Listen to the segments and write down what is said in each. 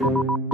you.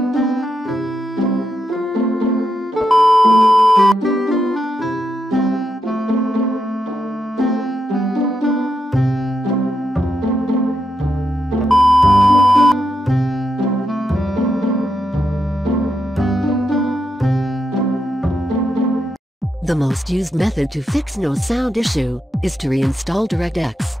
The most used method to fix no sound issue is to reinstall DirectX.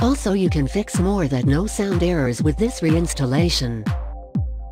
Also you can fix more than no sound errors with this reinstallation.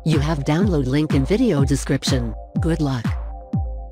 You have download link in video description. Good luck.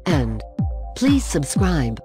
And please subscribe.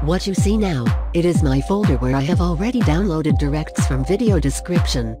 What you see now, it is my folder where I have already downloaded DirectX from video description.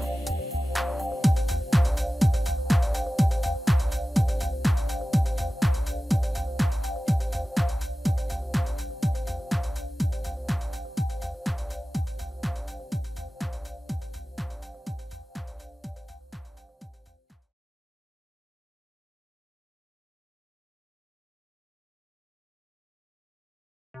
I,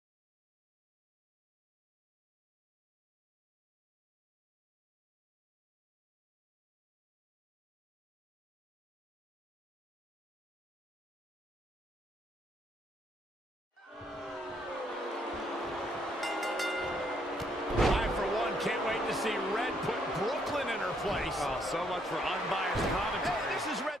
place. Oh, so much for unbiased commentary. Hey, this is Red.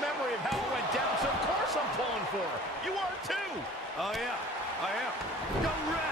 memory of how it went down, so of course I'm pulling for her. You are too. Oh, yeah, I am. Go red!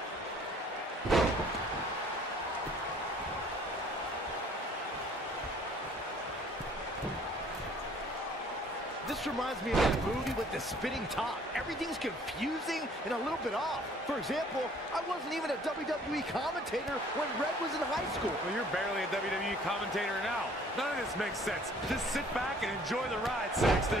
This reminds me of that movie with the spinning top. Everything's confusing and a little bit off. For example, I wasn't even a WWE commentator when Red was in high school. Well, you're barely a WWE commentator now. None of this makes sense. Just sit back and enjoy the ride, Saxton.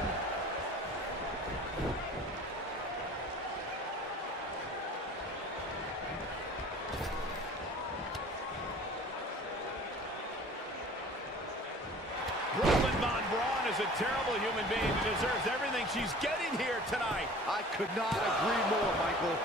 Is a terrible human being who deserves everything she's getting here tonight. I could not agree more, Michael.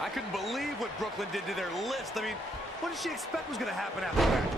I couldn't believe what Brooklyn did to their list. I mean, what did she expect was going to happen after that?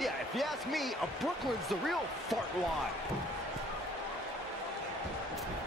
Yeah, if you ask me, a Brooklyn's the real fart line. This rem-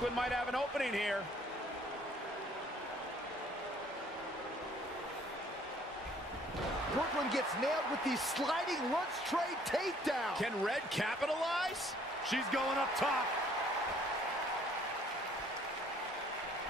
Brooklyn might have an opening here. Brooklyn gets nailed with the sliding lunch tray takedown. Can Red capitalize? She's going up top.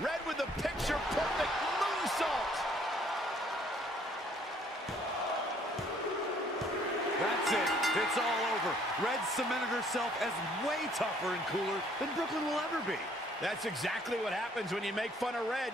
Red with the picture-perfect moonsault. That's it. It's all over. Red cemented herself as way tougher and cooler than Brooklyn will ever be. That's exactly what happens when you make fun of Red.